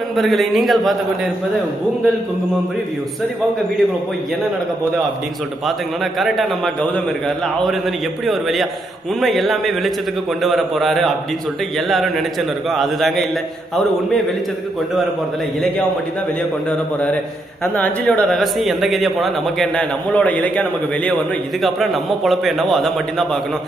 நண்பர்களை நீங்கள் பார்த்து கொண்டே இருப்பது உங்கள் குங்குமம் ரிவ்யூ சரி வாங்க வீடியோக்குள்ள போய் என்ன நடக்க போகுது அப்படின்னு சொல்லிட்டு பார்த்தீங்கன்னா கரெக்டாக நம்ம கௌதம் இருக்காருல்ல. அவர் வந்து எப்படி ஒரு வழியா உண்மை எல்லாமே வெளிச்சத்துக்கு கொண்டு வர போறாரு அப்படின்னு சொல்லிட்டு எல்லாரும் நினைச்சுன்னு இருக்கோம். அதுதாங்க இல்லை. அவர் உண்மையை வெளிச்சத்துக்கு கொண்டு வர போறதில்ல. இலக்கியாவை மட்டும்தான் வெளியே கொண்டு வர போறாரு. அந்த அஞ்சலியோட ரகசியம் எந்த கதியை போனால் நமக்கு என்ன? நம்மளோட இலக்கியா நமக்கு வெளியே வரணும். இதுக்கப்புறம் நம்ம பொழப்பு என்னவோ அதை மட்டும்தான் பார்க்கணும்.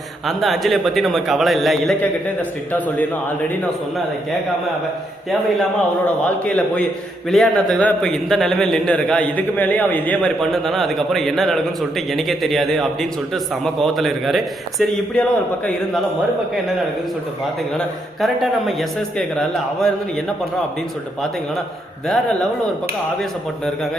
அந்த அஞ்சலியை பற்றி நமக்கு கவலை இல்லை. இலக்கிய கிட்ட இதை ஸ்ட்ரிக்டாக சொல்லிடணும். ஆல்ரெடி நான் சொன்னேன் அதை கேட்காம அவன் தேவையில்லாமல் அவளோட வாழ்க்கையில் போய் விளையாடினதுக்கு தான் இப்போ இந்த நிலைமையில் நின்று இருக்கா? இதுக்கு மேலேயும் அவள் இதே மாதிரி பண்ணுதானா அதுக்கப்புறம் என்ன நடக்கும்னு சொல்லிட்டு எனக்கே தெரியாது அப்படின்னு சொல்லிட்டு சம கோவத்தில் இருக்காரு. சரி இப்படியெல்லாம் ஒரு பக்கம் இருந்தாலும் மறுபக்கம் என்ன நடக்குதுன்னு சொல்லிட்டு பார்த்தீங்கன்னா கரெக்டாக நம்ம எஸ்எஸ் கேட்குறாருல அவன் இருந்து என்ன பண்ணுறான் அப்படின்னு சொல்லிட்டு பார்த்தீங்கன்னா வேற லெவலில் ஒரு பக்கம் ஆவேசப்பட்டு இருக்காங்க.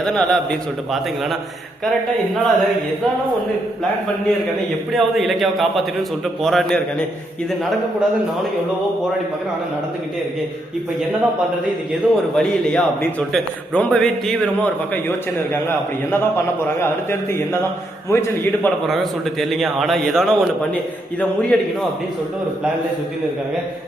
எதனால அப்படின்னு சொல்லிட்டு பார்த்தீங்கன்னா கரெக்டாக என்னடா அதை எதானோ ஒன்று பிளான் பண்ணியே இருக்கானே எப்படியாவது இலக்கியாவை காப்பாற்றணும்னு சொல்லிட்டு போராடினே இருக்கானே. இது நடக்கக்கூடாது நானும் எவ்வளவோ போராடி பார்க்குறேன் ஆனால் நடந்துக்கிட்டே இருக்கேன் இப்போ என்னதான் பண்ணுறது இதுக்கு எதுவும் ஒரு வழி இல்லையா அப்படின்னு சொல்லிட்டு ரொம்பவே தீவிரமாக ஒரு பக்கம் யோசனை இருக்காங்க. அப்படி என்னதான் பண்ண போகிறாங்க அடுத்தடுத்து என்னதான் முயற்சியில் ஈடுபட போகிறாங்கன்னு சொல்லிட்டு தெரியலங்க. ஆனால் எதானோ ஒன்று பண்ணி இதை முறியடிக்கணும் அப்படின்னு சொல்லிட்டு ஒரு பிளான்லேயே சுற்றின்னு இருக்காங்க.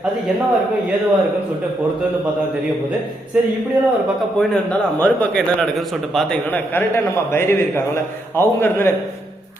அது என்னவா இருக்கும் ஏதுவா இருக்குன்னு சொல்லிட்டு பொறுத்து வந்து பார்த்தா தெரிய போகுது. சரி இப்படியெல்லாம் ஒரு பக்கம் போயின்னு இருந்தாலும் மறுபக்கம் என்ன நடக்குதுன்னு சொல்லிட்டு பார்த்தீங்கன்னா கரெக்டாக நம்ம பைரவி இருக்காங்கல்ல அவங்க இருந்து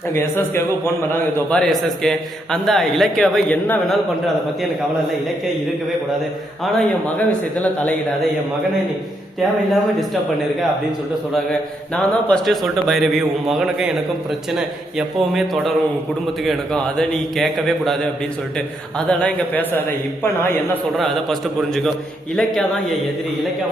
அங்கே எஸ்எஸ்கேவுக்கு ஃபோன் பண்ணாங்க இதோ பாரு எஸ்எஸ்கே அந்த இலக்கியாவை என்ன வேணாலும் பண்ணுற அதை பற்றி எனக்கு கவலை இல்லை. இலக்கியம் இருக்கவே கூடாது. ஆனால் என் மகன் விஷயத்தில் தலையிடாத என் மகனை நீ தேவையில்லாமல் டிஸ்டர்ப் பண்ணிருக்க அப்படின்னு சொல்லிட்டு சொல்கிறாங்க நான் தான் ஃபஸ்ட்டே சொல்லிட்டு பைரவி உன் மகனுக்கும் எனக்கும் பிரச்சனை எப்போவுமே தொடரும் உன் குடும்பத்துக்கும் எனக்கும். அதை நீ கேட்கவே கூடாது அப்படின்னு சொல்லிட்டு. அதெல்லாம் இங்கே பேசாத. இப்போ நான் என்ன சொல்கிறேன் அதை ஃபஸ்ட்டு புரிஞ்சுக்கோ. இலக்கியா தான் என் எதிரி. இலக்கியா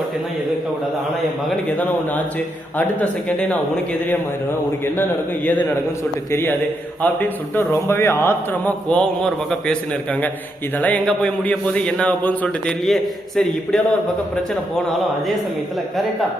மட்டும்தான் எதிர்க்க கூடாது. ஆனால் என் மகனுக்கு எதனா ஒன்று ஆச்சு அடுத்த செகண்டே நான் உனக்கு எதிரியே மாறிடுவேன். உனக்கு என்ன நடக்கும் ஏது நடக்கும்னு சொல்லிட்டு தெரியாது. அப்படின்னு சொல்லிட்டு ரொம்பவே ஆத்திரமா கோபமாக ஒரு பக்கம் பேசின்னு இருக்காங்க. இதெல்லாம் எங்க போய் முடிய போகுது என்ன ஆக போகுதுன்னு சொல்லிட்டு தெரியலையே. சரி இப்படியெல்லாம் ஒரு பக்கம் பிரச்சனை போனாலும் அதே சமயத்தில் கரெக்டாக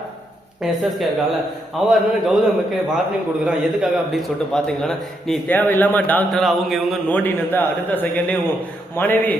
எஸ்எஸ்கே இருக்காங்கல்ல அவன் இருந்தாலும் கௌதமுக்கு வார்னிங் கொடுக்குறான். எதுக்காக அப்படின்னு சொல்லிட்டு பார்த்தீங்கன்னா நீ தேவையில்லாமல் டாக்டர் அவங்க இவங்க நோண்டின்னு இருந்தால் அடுத்த செகண்ட்லேயே உன் மனைவி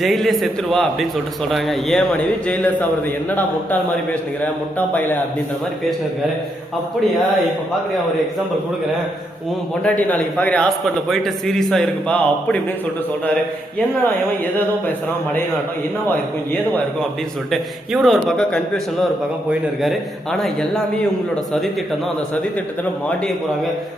ஜெயிலே செத்துருவா அப்படின்னு சொல்லிட்டு சொல்கிறாங்க ஏன் மனைவி? ஜெயிலர் அவரது என்னடா முட்டாள் மாதிரி பேசுனுக்கிற முட்டா பையல அப்படின்ற மாதிரி பேசினிருக்காரு. அப்படியா இப்போ பார்க்குறியா ஒரு எக்ஸாம்பிள் கொடுக்குறேன். உன் பொண்டாட்டி நாளைக்கு பார்க்குறியா ஹாஸ்பிட்டலில் போயிட்டு சீரியஸாக இருக்குப்பா அப்படி இப்படின்னு சொல்லிட்டு சொல்கிறாரு என்னடா இவன் எதோ பேசுகிறான் மடையனாட்டம் என்னவா இருக்கும் ஏதுவா இருக்கும் அப்படின்னு சொல்லிட்டு இவர் ஒரு பக்கம் கன்ஃபியூஷனில் ஒரு பக்கம் போயின்னு இருக்காரு ஆனால் எல்லாமே உங்களோட சதி திட்டம் தான். அந்த சதி திட்டத்துல மாட்டியே போகிறாங்க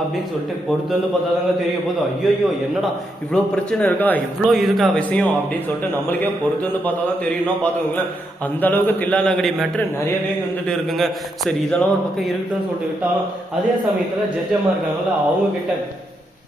அப்படின்னு சொல்லிட்டு பொறுத்து வந்து பார்த்தாதாங்க தெரிய போதும் ஐயோ என்னடா இவ்வளோ பிரச்சனை இருக்கா? இவ்வளோ இருக்கா விஷயம்? அப்படின்னு சொல்லிட்டு நம்மளுக்கே பொறுத்து வந்து பார்த்தா தான் தெரியும்னா பார்த்துக்கோங்களேன். அந்த அளவுக்கு தில்லாலங்கடி மேட்ரு நிறையவே வந்துட்டு இருக்குங்க. சரி இதெல்லாம் ஒரு பக்கம் இருக்குதுன்னு சொல்லிட்டு விட்டாலும் அதே சமயத்தில் ஜட்ஜமாக இருக்காங்கல்ல அவங்க கிட்ட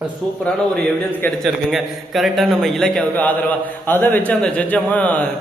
சூப்பரான ஒரு எவிடன்ஸ் கிடைச்சிருக்குங்க. கரெக்டாக நம்ம இலக்கியாவுக்கு ஆதரவாக அதை வச்சு அந்த ஜட்ஜம்மா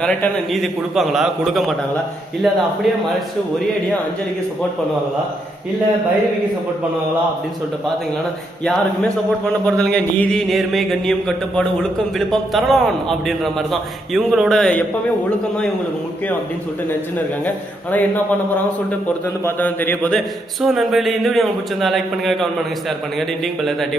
கரெக்டான நீதி கொடுப்பாங்களா? கொடுக்க மாட்டாங்களா? இல்லை அதை அப்படியே மறைச்சு ஒரே அடியாக அஞ்சலிக்கு சப்போர்ட் பண்ணுவாங்களா? இல்லை பைரவிக்கு சப்போர்ட் பண்ணுவாங்களா? அப்படின்னு சொல்லிட்டு பார்த்தீங்கன்னா யாருக்குமே சப்போர்ட் பண்ண போகிறது இல்லைங்க. நீதி நேர்மை கண்ணியம் கட்டுப்பாடு ஒழுக்கம் விழுப்பம் தரலாம் அப்படின்ற மாதிரி தான் இவங்களோட எப்பவுமே ஒழுக்கம் தான் இவங்களுக்கு முக்கியம் அப்படின்னு சொல்லிட்டு நினச்சின்னு இருக்காங்க. ஆனால் என்ன பண்ண போகிறாங்கன்னு சொல்லிட்டு பொறுத்து வந்து பார்த்தா தெரிய போது ஸோ நண்பர்களே இந்த வீடியோ பிடிச்சிருந்தா லைக் பண்ணுங்க கமெண்ட் பண்ணுங்க ஷேர் பண்ணுங்க. டிண்டிங் பெல்ல தட்டி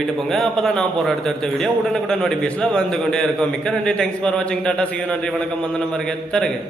விட்டு போங்க. அப்பதான் நான் போற அடுத்த வீடியோ உடனுக்குடன் நோட்டிஃபிகேஷனில் வந்து கொண்டே இருக்கும். மிக்க நன்றி. தேங்க்ஸ் ஃபார் வாட்சிங் டாட்டா சியூ நன்றி. வணக்கம். வந்த நம்பருக்கு தருங்க